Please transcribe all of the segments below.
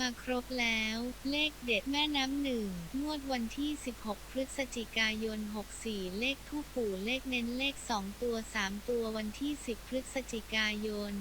มาครบแล้ว เลขเด็ดแม่น้ำหนึ่งงวดวันที่ 16 พฤศจิกายน 64 เลขทูปปู่เลขเน้นเลข 2 ตัว 3 ตัววันที่ 10 พฤศจิกายน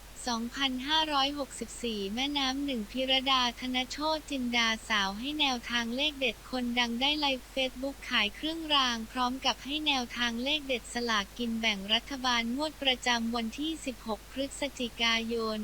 2564 แม่น้ำหนึ่งพิรดาธนโชตจินดาสาวให้แนวทางเลขเด็ดคนดังได้ไลฟ์เฟซบุ๊กขายเครื่องราง พร้อมกับให้แนวทางเลขเด็ดสลากกินแบ่งรัฐบาลงวดประจำวันที่ 16 พฤศจิกายน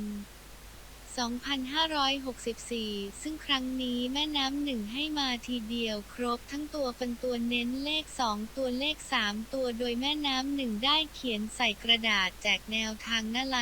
2564 ซึ่งครั้งนี้แม่น้ำหนึ่งให้มาทีเดียวครบทั้งตัวเป็นตัวเน้นเลข 2 ตัวเลข 3 ตัวโดยแม่น้ำหนึ่งได้เขียนใส่กระดาษแจกแนวทางนาไล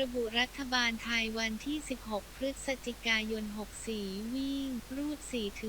ระบุรัฐบาลไทยวันที่ 16 พฤศจิกายน 64 วิ่ง รูด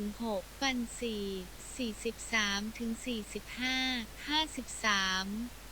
4-6ปัน 4 43 ถึง 45 53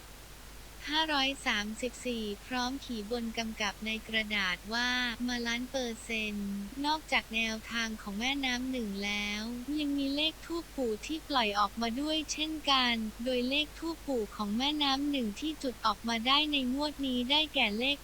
534 พร้อมขีบนกำกับในกระดาษว่า มาล้านเปอร์เซนต์ นอกจากแนวทางของแม่น้ำหนึ่งแล้ว ยังมีเลขทูปปู่ที่ปล่อยออกมาด้วยเช่นกัน โดยเลขทูปปู่ของแม่น้ำหนึ่งที่จุดออกมาได้ในงวดนี้ได้แก่เลข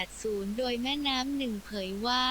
880 โดยแม่น้ำหนึ่งเผยว่า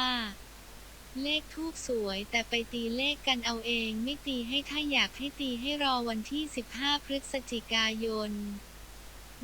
เลขทูบสวยแต่ไปตีเลขกันเอาเองไม่ตีให้ถ้าอยากให้ตีให้รอวันที่ 15 พฤศจิกายน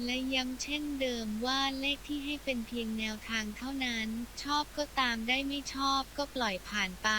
และย้ำเช่นเดิมว่าเลขที่ให้เป็นเพียงแนวทางเท่านั้น ชอบก็ตามได้ไม่ชอบก็ปล่อยผ่านไป